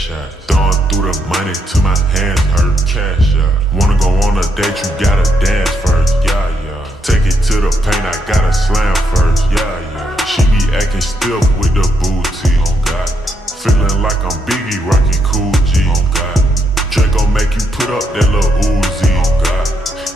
shots. Throwing through the money till my hands hurt. Cash out. Wanna go on a date, you gotta dance first. Yeah, yeah. Take it to the paint, I gotta slam first. Yeah, yeah. She be acting stiff with the booty. Oh God. Feeling like I'm Biggie rocking cool G. Oh God. Draco make you put up that little Uzi. Oh God.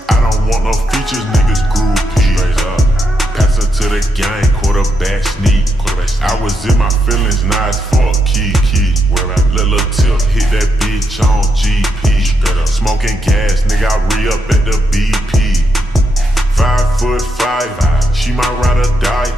I don't want no features, niggas groupie. Her to the gang, quarterback sneak. Quarterback sneak. I was in my feelings, now it's fuck key Where I little tip hit that bitch on GP. Smoking gas, nigga, I re up at the BP. Five foot five, she my ride or die.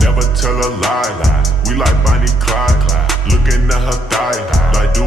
Never tell a lie. We like Bonnie Clyde. Looking at her thigh, like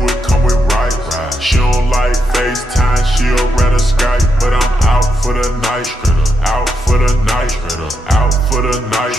for the night,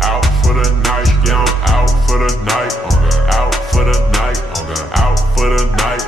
out for the night. Yeah, I'm out for the night, out for the night, out for the night,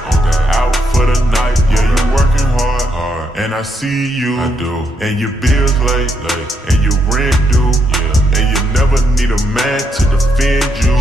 out for the night. Yeah, you working hard, hard, and I see you. I do, and your bills late, late, and your rent due. Yeah, and you never need a man to defend you.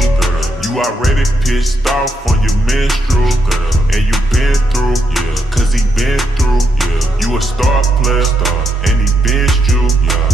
You already pissed off on your menstrual, and you been through. Yeah, cause he been through. Yeah, you a star player, and he benched you. Yeah,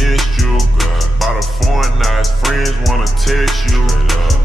against you. By the foreign friends wanna test you.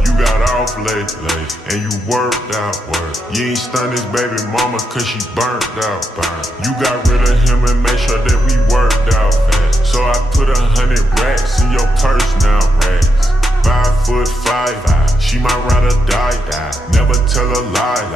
You got off late, late, and you worked out. Work. You ain't stunned this baby mama cause she burnt out. Burnt. You got rid of him and made sure that we worked out. So I put a hundred racks in your purse now. Racks. Five foot five, she might ride or die. Never tell a lie.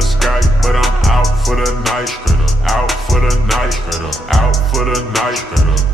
She'll Skype. But I'm out for the night, out for the night, out for the night,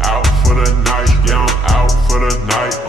out for the night. Yeah, I'm out for the night,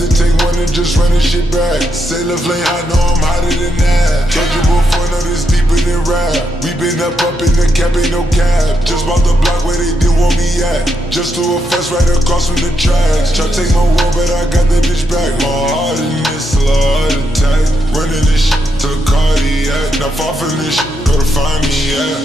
to take one and just run the shit back. Sailor flame, I know I'm hotter than that. Told you before, know this deeper than rap. We been up up in the cap, ain't no cap. Just bought the block where they didn't want me at. Just threw a fence right across from the tracks. Try to take my world, but I got that bitch back. My heart in this heart attack. Running this shit to cardiac. Not far from this shit, go to find me at.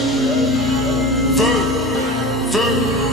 Fuck, fuck.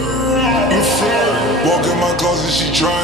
Walk in my closet, she trying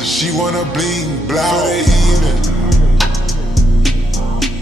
on. She wanna bling, for the evening.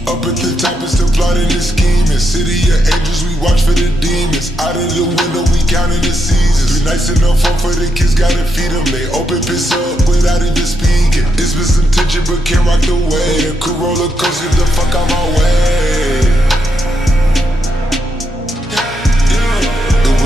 Up at the top and still plotting and scheming. City of angels, we watch for the demons. Out of the window, we counting the seasons. Be nice enough fun for the kids, gotta feed them. They open piss up without even speaking. It's been some tension, but can't rock the way. The Corolla coast, get the fuck out my way.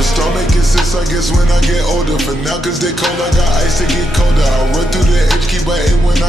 Start making sense, I guess, when I get older. For now, cause they cold, I got ice to get colder. I run through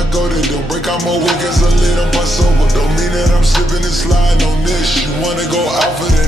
I go to the break, I'm a as a lid on my sober. Don't mean that I'm slipping and sliding on this. You wanna go out for that?